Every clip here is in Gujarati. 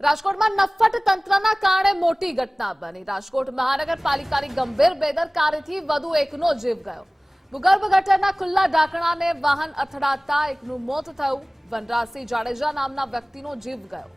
રાજકોટમાં નફટ તંત્રના કારણે મોટી ઘટના બની. રાજકોટ મહાનગરપાલિકાની ગંભીર બેદરકારીથી વધુ એકનો જીવ ગયો. ભૂગર્ભ ગટરના ખુલ્લા ઢાંકણાને વાહન અથડાતા એકનું મોત થયું. વનરાજસિંહ જાડેજા નામના વ્યક્તિનો જીવ ગયો.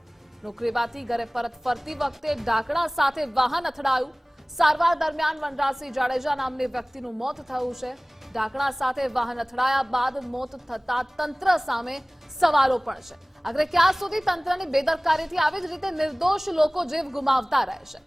નોકરીમાંથી ઘરે પરત ફરતી વખતે ઢાંકણા સાથે વાહન અથડાયું. સારવાર દરમિયાન વનરાજસિંહ જાડેજા નામની વ્યક્તિનું મોત થયું છે. ઢાંકણા સાથે વાહન અથડાયા બાદ મોત થતા તંત્ર સામે સવાલો પણ છે. આખરે ક્યાં સુધી તંત્રની બેદરકારીથી આવી જ રીતે નિર્દોષ લોકો જીવ ગુમાવતા રહે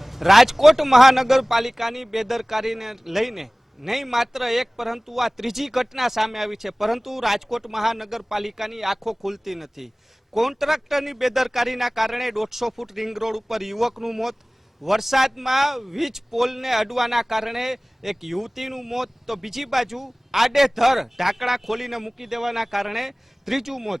રાજકોટ મહાનગરપાલિકાની બેદરકારીને લઈને નહીં માત્ર એક, પરંતુ આ ત્રીજી ઘટના સામે આવી છે. પરંતુ રાજકોટ મહાનગરપાલિકાની આંખો ખુલતી નથી. કોન્ટ્રાક્ટરની બેદરકારીના કારણે દોઢસો ફૂટ રિંગ રોડ ઉપર યુવકનું મોત વરસાદમાં વીજ પોલને અડવાના કારણે એક યુવતીનું મોત, તો બીજી બાજુ આડેધર ઢાંકણા ખોલીને મૂકી દેવાના કારણે ત્રીજું મોત,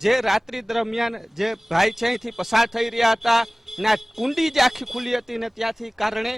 જે રાત્રિ દરમિયાન જે ભાઈ છે અહીંથી પસાર થઈ રહ્યા હતા ના કુંડી જ આખી ખુલ્લી હતી ને ત્યાંથી કારણે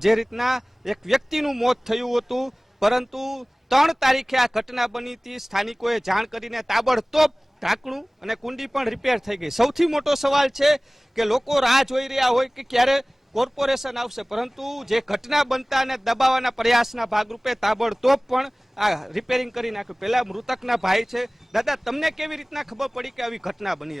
જે રીતના એક વ્યક્તિનું મોત થયું હતું. પરંતુ ત્રણ તારીખે આ ઘટના બની હતી. સ્થાનિકોએ જાણ કરીને તાબડતોબ ઢાંકણું અને કુંડી પણ રિપેર થઈ ગઈ. સૌથી મોટો સવાલ છે કે લોકો રાહ જોઈ રહ્યા હોય કે ક્યારે કોર્પોરેશન આવશે. પરંતુ જે ઘટના બનતા અને દબાવવાના પ્રયાસના ભાગરૂપે તાબડતોબ પણ આ રિપેરિંગ કરી નાખ્યું. પહેલાં મૃતકના ભાઈ છે. દાદા તમને કેવી રીતના ખબર પડી કે આવી ઘટના બની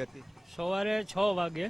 હતી? સવારે છ વાગે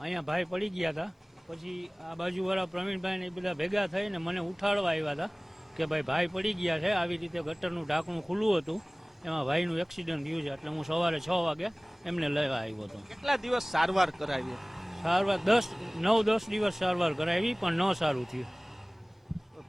અહીંયા ભાઈ પડી ગયા હતા. પછી આ બાજુવાળા પ્રવીણભાઈ ને એ બધા ભેગા થઈને મને ઉઠાડવા આવ્યા હતા કે ભાઈ ભાઈ પડી ગયા છે. આવી રીતે ગટરનું ઢાંકણું ખુલ્લું હતું. એમાં ભાઈનું એક્સિડન્ટ થયું છે. એટલે હું સવારે છ વાગે એમને લેવા આવ્યો હતો. કેટલા દિવસ સારવાર કરાવી સારવાર દસ નવ દસ દિવસ સારવાર કરાવી પણ ન સારું થયું.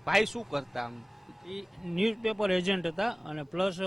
ભાઈ શું કરતા આમ? એ ન્યૂઝપેપર એજન્ટ હતા અને પ્લસ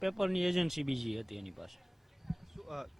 પેપરની એજન્સી બીજી હતી એની પાસે.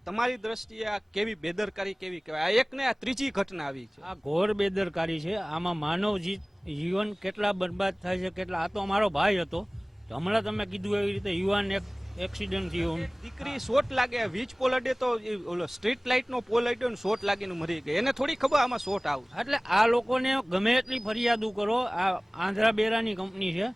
તમારી દ્રષ્ટિએ આ કેવી બેદરકારી કેવી કહેવાય? આ એક ને આ ત્રીજી ઘટના આવી છે. આ ઘોર બેદરકારી છે. આમાં માનવ જીવન કેટલા બરબાદ થાય છે કેટલા આ તો અમારો ભાઈ હતો. તો હમણાં તમે કીધું એવી રીતે યુવાન એક એક્સિડન્ટ થયો દીકરી શોટ લાગે વીજ પોલ અડે તો એ ઓલો સ્ટ્રીટ લાઇટ નો પોલ અડ્યો ને શોટ લાગીને મરી ગઈ. એને થોડી ખબર આમાં શોટ આવું એટલે આ લોકોને ગમે એટલી ફરિયાદો કરો આ આંધ્રા બેરાની કંપની છે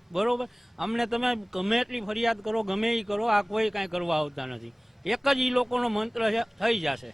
બરોબર? અમને તમે ગમે એટલી ફરિયાદ કરો ગમે એ કરો આ કોઈ કાંઈ કરવા આવતા નથી. એક જ એ લોકોનો મંત્ર છે થઈ જશે.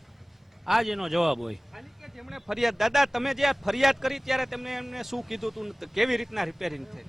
આ જ એનો જવાબ હોય. તેમણે જેમણે ફરિયાદ દાદા તમે જે ફરિયાદ કરી ત્યારે તેમણે એમને શું કીધું તું કેવી રીતના રિપેરિંગ થઈ?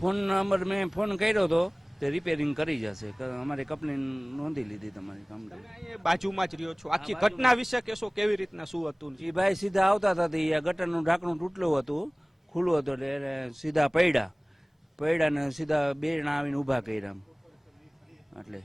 ફોન નંબર મેં ફોન કર્યો હતો તે રિપેરિંગ કરી જશે. અમારી કંપની નોંધી લીધી તમારી અહીંયા બાજુમાં જ રહ્યો છો. આખી ઘટના વિશે કહેશો કેવી રીતના શું હતું? એ ભાઈ સીધા આવતા હતા તે આ ગટરનું ઢાંકણું તૂટલું હતું ખુલ્લું હતું એટલે સીધા પડ્યા. પડ્યા ને સીધા બે જણા આવીને ઊભા કર્યા. એટલે.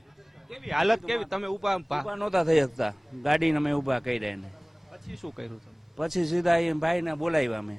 કેવી હાલત કેવી? તમે ઊભા ઊભા નહોતા થઈ શકતા. ગાડીને અમે ઊભા કર્યા એને. પછી શું કર્યું તમે? પછી સીધા એ ભાઈને બોલાવ્યા અમે.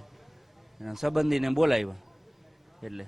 સંબંધીને બોલાવ્યા. એટલે.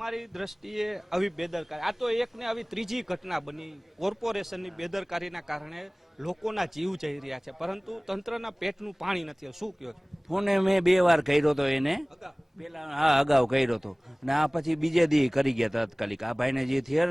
તમારી દ્રષ્ટિએ આવી બેદરકારી. આ તો એક ને આવી ત્રીજી ઘટના બની. કોર્પોરેશનની બેદરકારીના કારણે લોકોના જીવ જઈ રહ્યા છે. પરંતુ તંત્રના પેટનું પાણી નથી. શું કયો ફોને મેં બે વાર કર્યો હતો એને. પેલા હા અગાઉ કર્યો હતો અને આ પછી બીજે દી કરી ગયા તાત્કાલિક. આ ભાઈને જે થિયર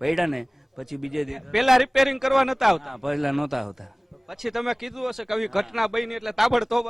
પડ્યા ને પછી બીજે દી પેલા રિપેરિંગ કરવા નતા આવતા? પહેલા નહોતા આવતા. પછી તમે કીધું હશે કે આવી ઘટના બની એટલે તાબડતોબ.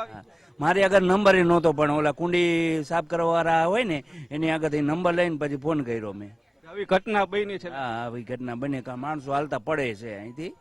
મારી આગળ નંબર એ નહોતો પણ ઓલા કુંડી સાફ કરવાવાળા હોય ને એની આગળથી નંબર લઈને પછી ફોન કર્યો મેં. આવી ઘટના બની છે. હા આવી ઘટના બને કે માણસો હાલતા પડે છે અહીંથી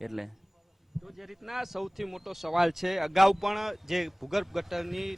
એટલે. તો જે રીતના સૌથી મોટો સવાલ છે અગાઉ પણ જે ભૂગર્ભ ગટરની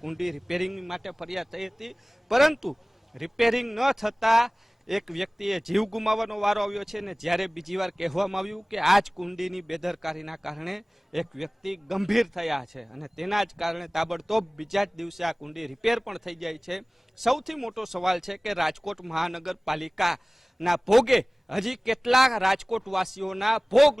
કુંડી રિપેરિંગ માટે ફરિયાદ થઈ હતી પરંતુ રિપેરિંગ ન થતા એક વ્યક્તિએ જીવ ગુમાવવાનો વારો આવ્યો છે ને જ્યારે બીજી વાર કહેવામાં આવ્યું કે આ જ કુંડીની બેદરકારીના કારણે એક વ્યક્તિ ગંભીર થયા છે અને તેના જ કારણે તાબડતોબ બીજા જ દિવસે આ કુંડી રિપેર પણ થઈ જાય છે. સૌથી મોટો સવાલ છે કે રાજકોટ મહાનગરપાલિકાના ભોગે હજી કેટલા રાજકોટવાસીઓના ભોગ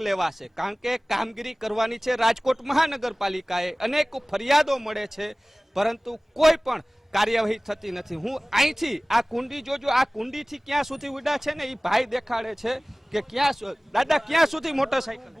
લેવાશે? કારણ કે કામગીરી કરવાની છે રાજકોટ મહાનગરપાલિકાએ. અનેક ફરિયાદો મળે છે, પરંતુ કોઈ પણ કાર્યવાહી થતી નથી. હું અહીંથી આ કુંડી જોજો આ કુંડીથી ક્યાં સુધી ઉડા છે ને એ ભાઈ દેખાડે છે કે ક્યાં દાદા ક્યાં સુધી મોટરસાઇકલ?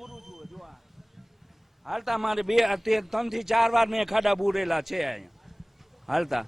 હાલતા મારે બે ત્રણથી ચાર વાર મેં ખાડા બુરેલા છે અહીંયા. હાલતા.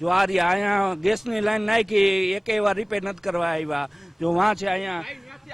જો આ રહી અહીંયા ગેસની લાઈન નાખી એકે વાર રિપેર નથી કરવા આવ્યા. જો વાં છે અહીંયા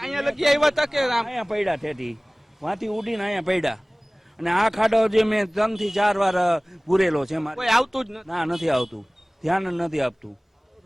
અહીંયા લગી આવ્યા હતા કે અહીંયા પડ્યા ઠેઠી. વાંથી ઉડીને અહીંયા પડ્યા. અને આ ખાડો જે મેં ત્રણથી ચાર વાર પૂરેલો છે કોઈ આવતું જ ના નથી આવતું. ધ્યાન નથી આપતું.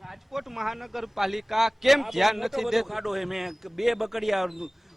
રાજકોટ મહાનગરપાલિકા કેમ ધ્યાન નથી દેતું? ખાડો છે. મેં બે બકડિયા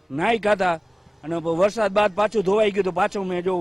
નાઈ ખાધા અને વરસાદ બાદ પાછું ધોવાઈ ગયું તો પાછું મેં જો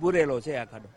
પૂરેલો છે આ ખાડો.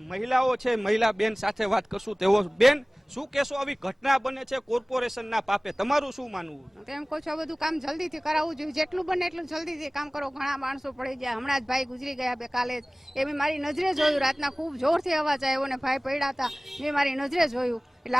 મહિલાઓ છે મહિલા બેન સાથે વાત કરશું તેઓ બેન શું કહેશો, આવી ઘટના બને છે કોર્પોરેશનના પાપે? તમારું શું માનવું? તેમ કહો છો બધું કામ જલ્દીથી કરાવવું જોઈએ. જેટલું બને એટલું જલ્દીથી કામ કરો. ઘણા માણસો પડી ગયા. હમણાં જ ભાઈ ગુજરી ગયા બે કાલે એ મેં મારી નજરે જોયું. રાતના ખૂબ જોરથી અવાજ આવ્યો ને ભાઈ પડ્યા હતા. મેં મારી નજરે જોયું. એટલે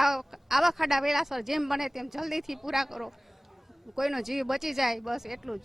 આવા ખાડા વેલાસર જેમ બને તેમ જલ્દીથી પૂરા કરો. કોઈનો જીવ બચી જાય, બસ એટલું જ.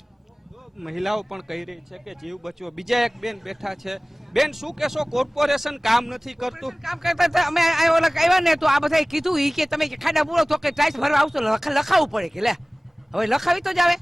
મહિલાઓ પણ કહી રહી છે કે જીવ બચ્યો બીજા એક બેન બેઠા છે. બેન શું કહેશો? કોર્પોરેશન કામ નથી કરતું? કામ કરતા હતા. અમે ઓલા આવ્યા ને તો આ બધા કીધું ઈ કે તમે ખાડા પૂરો તો કે ટાઈસ ભરવા આવશો. લખ- લખાવવું પડે કે લે. હવે લખાવી તો જ આવે.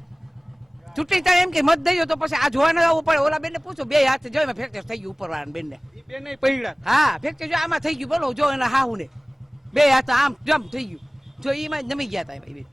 ચૂંટણી તારે એમ કે મત દઈ તો પછી આ જોવા ન આવવું પડે. ઓલા બેનને પૂછો બે હાથ જોઈ ફ્રેક્ચર થઈ ગયું ઉપર વાળા બેનને બેને પૈડા. હા ફ્રેક્ચર જો આમાં થઈ ગયું. બોલો જો એના હાહુ ને બે હાથ આમ જમ થઈ ગયું. જો એમાં નમી ગયા હતા એમાં ઈ બેન.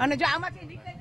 અને જો આમાંથી નીકળે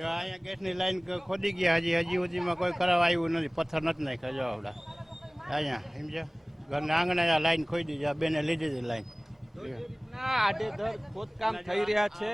જો અહીંયા ગેસની લાઈન ખોદી ગયા હજી હજી સુધીમાં કોઈ કરાવવા આવ્યું નથી. પથ્થર નથી નાખ્યા જો આવડા. અહીંયા સમજ્યા ઘરના આંગણે આ લાઈન ખોદી દીધી આ બેને લીધી હતી લાઈન. ખોદકામ થઈ રહ્યા છે.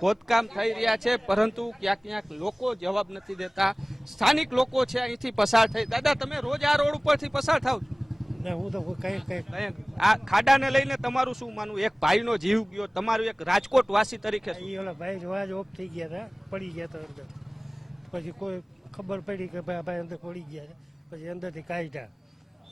ખોદકામ થઈ રહ્યા છે પરંતુ ક્યાંક ક્યાંક લોકો જવાબ નથી દેતા. સ્થાનિક લોકો છે અહીંથી પસાર થઈ. દાદા તમે રોજ આ રોડ ઉપરથી પસાર થાવ છો? ને હું તો કઈ કઈ આ ખાડાને લઈને તમારું શું માનવું? એક ભાઈનો જીવ ગયો તમારું એક રાજકોટ વાસી તરીકે એ ઓલા ભાઈ જોવા જ ઓફ થઈ ગયા હતા પડી ગયા હતા અંદર. પછી કોઈ ખબર પડી કે ભાઈ ભાઈ અંદર પડી ગયા છે. પછી અંદરથી કાઢ્યા.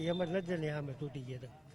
એ એમ જ નજરની સામે તૂટી ગયા હતા.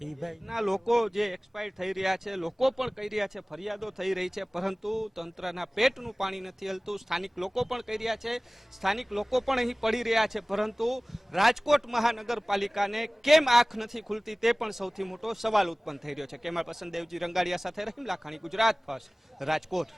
એ ના, લોકો જે એક્સપાયર થઈ રહ્યા છે, લોકો પણ કહી રહ્યા છે, ફરિયાદો થઈ રહી છે, પરંતુ તંત્રના પેટનું પાણી નથી હલતું. સ્થાનિક લોકો પણ કહી રહ્યા છે, સ્થાનિક લોકો પણ અહીં પડી રહ્યા છે, પરંતુ રાજકોટ મહાનગરપાલિકાને કેમ આંખ નથી ખુલતી તે પણ સૌથી મોટો સવાલ ઉત્પન્ન થઈ રહ્યો છે. કેમેરા પસંદ દેવજી રંગાડિયા સાથે રહીમ લાખાણી, ગુજરાત ફર્સ્ટ, રાજકોટ.